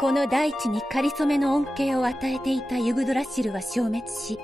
この大地に仮初めの恩恵を与えていたユグドラシルは消滅し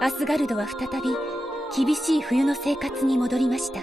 アスガルドは再び厳しい冬の生活に戻りました。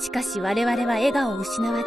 しかし我々は笑顔を失わず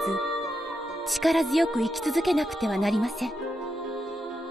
力強く生き続けなくてはなりません。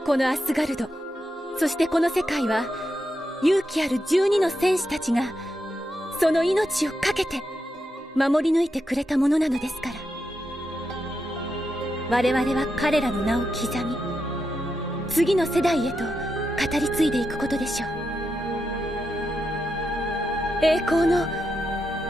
このアスガルドそしてこの世界は勇気ある12の戦士たちがその命を懸けて守り抜いてくれたものなのですから。我々は彼らの名を刻み次の世代へと語り継いでいくことでしょう。栄光の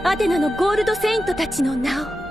アテナのゴールドセイントたちの名を。